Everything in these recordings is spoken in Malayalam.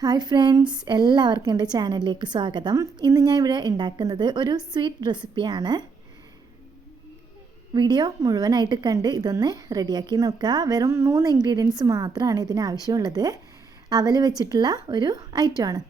ഹായ് ഫ്രണ്ട്സ് എല്ലാവർക്കും എന്റെ ചാനലിലേക്ക് സ്വാഗതം. ഇന്ന് ഞാൻ ഇവിടെ ഉണ്ടാക്കുന്നത് ഒരു സ്വീറ്റ് റെസിപ്പിയാണ്. വീഡിയോ മുഴുവനായിട്ട് കണ്ട് ഇതൊന്ന് റെഡിയാക്കി നോക്കുക. വെറും മൂന്ന് ഇൻഗ്രീഡിയൻസ് മാത്രമാണ് ഇതിന് ആവശ്യമുള്ളത്. അവൽ വെച്ചിട്ടുള്ള ഒരു ഐറ്റമാണ്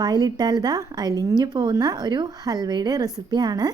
വായിലിട്ടാൽ ഇതാ അലിഞ്ഞു പോകുന്ന ഒരു ഹൽവയുടെ റെസിപ്പിയാണ്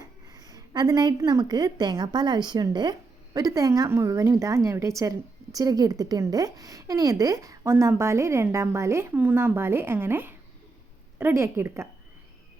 അതിനായിട്ട് നമുക്ക് തേങ്ങാപ്പാൽ ആവശ്യമുണ്ട്. ഒരു തേങ്ങ മുഴുവനും ഇതാ ഞാൻ ഇവിടെ ചിരകി എടുത്തിട്ടുണ്ട്. ഇനി ഇത് ഒന്നാം പാൽ രണ്ടാം പാൽ മൂന്നാം പാൽ അങ്ങനെ റെഡിയാക്കി എടുക്കുക.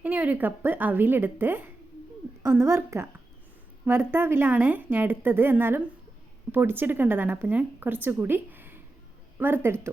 ഇനി ഒരു കപ്പ് അവിലെടുത്ത് ഒന്ന് വറുക്കുക. വറുത്ത അവിലാണ് ഞാൻ എടുത്തത്. എന്നാലും പൊടിച്ചെടുക്കേണ്ടതാണ്. അപ്പോൾ ഞാൻ കുറച്ചുകൂടി വറുത്തെടുത്തു.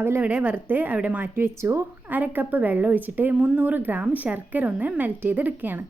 അവിലവിടെ വറുത്ത് അവിടെ മാറ്റി വെച്ചു. അരക്കപ്പ് കപ്പ് വെള്ളം ഒഴിച്ചിട്ട് മുന്നൂറ് ഗ്രാം ശർക്കര ഒന്ന് മെൽറ്റ് ചെയ്തെടുക്കുകയാണ്.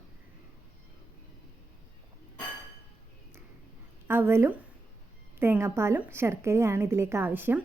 അവലും തേങ്ങാപ്പാലും ശർക്കരയാണ് ഇതിലേക്ക് ആവശ്യം.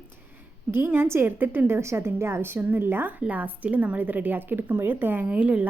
ഗീ ഞാൻ ചേർത്തിട്ടുണ്ട് പക്ഷെ അതിന്റെ ആവശ്യമൊന്നുമില്ല. ലാസ്റ്റിൽ നമ്മൾ ഇത് റെഡിയാക്കി എടുക്കുമ്പോൾ തേങ്ങയിലുള്ള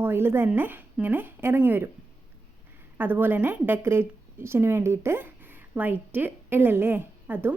ഓയിൽ തന്നെ ഇങ്ങനെ ഇറങ്ങി വരും. അതുപോലെ തന്നെ ഡെക്കറേഷന് വേണ്ടിയിട്ട് വൈറ്റ് എള്ളല്ലേ അതും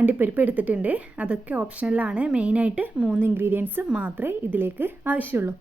അണ്ടിപ്പരിപ്പ് എടുത്തിട്ടുണ്ട്. അതൊക്കെ ഓപ്ഷണലാണ് മെയിനായിട്ട് മൂന്ന് ഇൻഗ്രീഡിയൻസ് മാത്രമേ ഇതിലേക്ക് ആവശ്യമുള്ളൂ.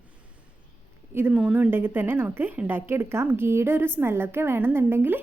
ഇത് മൂന്നും ഉണ്ടെങ്കിൽ തന്നെ നമുക്ക് ഉണ്ടാക്കിയെടുക്കാം. ഗീയുടെ ഒരു സ്മെല്ലൊക്കെ വേണമെന്നുണ്ടെങ്കിൽ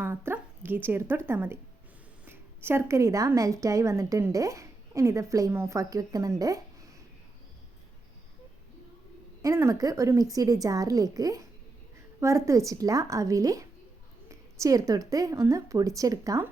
മാത്രം ഗീ ചേർത്ത് കൊടുത്താൽ മതി. ശർക്കര ഇതാ മെൽറ്റായി വന്നിട്ടുണ്ട്. ഇനി ഇത് ഫ്ലെയിം ഓഫാക്കി വെക്കുന്നുണ്ട്. ഇനി നമുക്ക് ഒരു മിക്സിയുടെ ജാറിലേക്ക് വറുത്ത് വെച്ചിട്ടില്ല അവിൽ ചേർത്ത് കൊടുത്ത് ഒന്ന് പൊടിച്ചെടുക്കാം.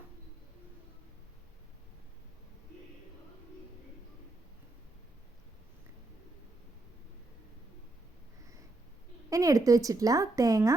ഇനി എടുത്തു വെച്ചിട്ടില്ല തേങ്ങ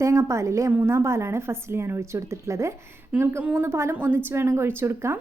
തേങ്ങാപ്പാലിലെ മൂന്നാം പാലാണ് ഫസ്റ്റിൽ ഞാൻ ഒഴിച്ചു കൊടുത്തിട്ടുള്ളത്. നിങ്ങൾക്ക് മൂന്ന് പാലും ഒന്നിച്ച് വേണമെങ്കിൽ ഒഴിച്ചു കൊടുക്കാം.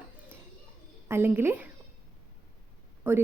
അല്ലെങ്കിൽ ഒരു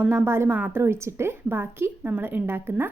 ഒന്നാം പാൽ മാത്രം ഒഴിച്ചിട്ട് ബാക്കി നമ്മൾ ഉണ്ടാക്കുന്ന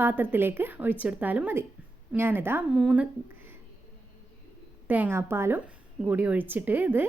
പാത്രത്തിലേക്ക് ഒഴിച്ചു കൊടുത്താലും മതി. ഞാനിതാ മൂന്ന് തേങ്ങാപ്പാലും കൂടി ഒഴിച്ചിട്ട് ഇത്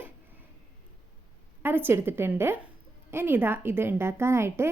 അരച്ചെടുത്തിട്ടുണ്ട്. ഇനി ഇതാ ഇത് ഉണ്ടാക്കാനായിട്ട്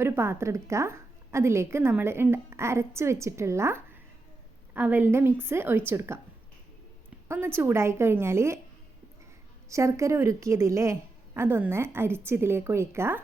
ഒരു പാത്രം എടുക്കുക. അതിലേക്ക് നമ്മൾ അരച്ചു വെച്ചിട്ടുള്ള അവലിന്റെ മിക്സ് ഒഴിച്ചു കൊടുക്കാം. ഒന്ന് ചൂടായി കഴിഞ്ഞാൽ ശർക്കര ഉരുക്കിയതില്ലേ? അതൊന്ന് അരിച്ചിതിലേക്ക് ഒഴിക്കുക.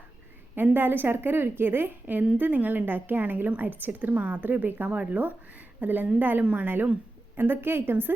എന്തായാലും ശർക്കര ഉരുക്കിയത് എന്ത് നിങ്ങൾ ഉണ്ടാക്കുകയാണെങ്കിലും അരിച്ചെടുത്തിട്ട് മാത്രമേ ഉപയോഗിക്കാൻ പാടുള്ളൂ. അതിലെന്തായാലും മണലും എന്തൊക്കെ ഐറ്റംസ്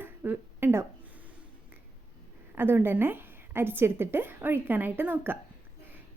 ഉണ്ടാവും. അതുകൊണ്ട് തന്നെ അരിച്ചെടുത്തിട്ട് ഒഴിക്കാനായിട്ട് നോക്കുക.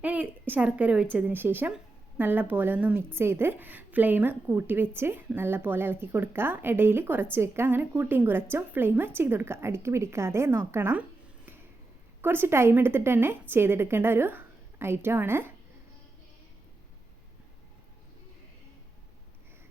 ഇനി ശർക്കര ഒഴിച്ചതിന് ശേഷം നല്ല പോലെ ഒന്ന് മിക്സ് ചെയ്ത് ഫ്ലെയിം കൂട്ടി വെച്ച് നല്ല പോലെ ഇളക്കി കൊടുക്കുക. ഇടയിൽ കുറച്ച് വെക്കുക. അങ്ങനെ കൂട്ടിയും കുറച്ചും ഫ്ലെയിം ചെയ്ത് കൊടുക്കുക. അടുക്കി പിടിക്കാതെ നോക്കണം. കുറച്ച് ടൈം എടുത്തിട്ട് തന്നെ ചെയ്തെടുക്കേണ്ട ഒരു ഐറ്റമാണ്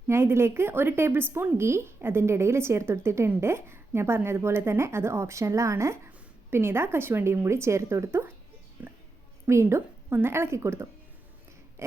ഞാൻ ഇതിലേക്ക് ഒരു ടേബിൾ സ്പൂൺ ഗീ അതിന്റെ ഇടയിൽ ചേർത്ത് കൊടുത്തിട്ടുണ്ട് ഞാൻ പറഞ്ഞതുപോലെ തന്നെ അത് ഓപ്ഷനിലാണ് പിന്നെ ഇതാ കശുവണ്ടിയും കൂടി ചേർത്ത് കൊടുത്തു വീണ്ടും ഒന്ന് ഇളക്കി കൊടുത്തു.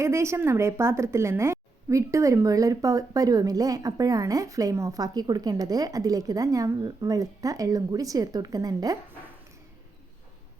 ഏകദേശം നമ്മുടെ പാത്രത്തിൽ നിന്ന് വിട്ടു വരുമ്പോഴുള്ള ഒരു പരുവമില്ലേ? അപ്പോഴാണ് ഫ്ലെയിം ഓഫാക്കി കൊടുക്കേണ്ടത്. അതിലേക്ക് ഇതാ ഞാൻ വെളുത്ത എള്ളും കൂടി ചേർത്ത് കൊടുക്കുന്നുണ്ട്.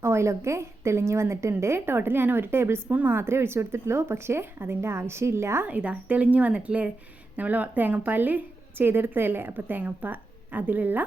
ഓയിലൊക്കെ തെളിഞ്ഞ് വന്നിട്ടുണ്ട്. ടോട്ടൽ ഞാൻ ഒരു ടേബിൾ സ്പൂൺ മാത്രമേ ഒഴിച്ചു കൊടുത്തിട്ടുള്ളൂ. പക്ഷേ അതിന്റെ ആവശ്യമില്ല. ഇതാ തെളിഞ്ഞ് വന്നിട്ടില്ലേ? നമ്മൾ തേങ്ങപ്പാലിൽ ചെയ്തെടുത്തതല്ലേ? അപ്പോൾ തേങ്ങപ്പാൽ അതിലുള്ള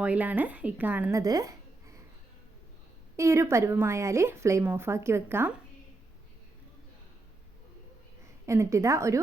ഓയിലാണ് ഈ കാണുന്നത്. ഈ ഒരു പരുവമായാൽ ഫ്ലെയിം ഓഫാക്കി വെക്കാം. എന്നിട്ടിതാ ഒരു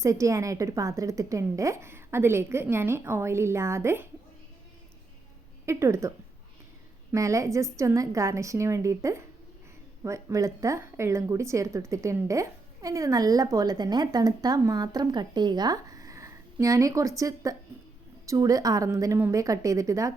സെറ്റ് ചെയ്യാനായിട്ടൊരു പാത്രം എടുത്തിട്ടുണ്ട്. അതിലേക്ക് ഞാൻ ഓയിലില്ലാതെ ഇട്ടുകൊടുത്തു മേലെ ജസ്റ്റ് ഒന്ന് ഗാർണിഷിന് വേണ്ടിയിട്ട് വെളുത്ത എള്ളും കൂടി ചേർത്ത് കൊടുത്തിട്ടുണ്ട്. ഇത് നല്ല പോലെ തന്നെ തണുത്ത മാത്രം കട്ട് ചെയ്യുക. ഞാൻ കുറച്ച് ചൂട് ആറുന്നതിന് മുമ്പേ കട്ട് ചെയ്തിട്ട് ഇതാ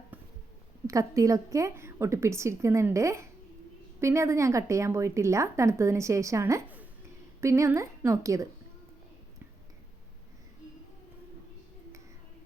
കത്തിയിലൊക്കെ ഒട്ടിപ്പിടിച്ചിരിക്കുന്നുണ്ട്. പിന്നെ അത് ഞാൻ കട്ട് ചെയ്യാൻ പോയിട്ടില്ല. തണുത്തതിന് ശേഷമാണ് പിന്നെ ഒന്ന് നോക്കിയത്.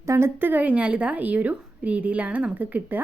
തണുത്ത് കഴിഞ്ഞാൽ ഇതാ ഈ ഒരു രീതിയിലാണ് നമുക്ക് കിട്ടുക.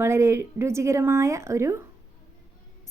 വളരെ രുചികരമായ ഒരു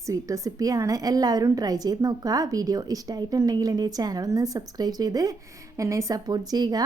സ്വീറ്റ് റെസിപ്പിയാണ്. എല്ലാവരും ട്രൈ ചെയ്ത് നോക്കുക. വീഡിയോ ഇഷ്ടമായിട്ടുണ്ടെങ്കിൽ എന്റെ ചാനൽ ഒന്ന് സബ്സ്ക്രൈബ് ചെയ്ത് എന്നെ സപ്പോർട്ട് ചെയ്യുക.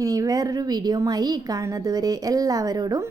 ഇനി വേറൊരു വീഡിയോമായി കാണുന്നതുവരെ എല്ലാവരോടും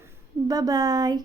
ബ ബായ്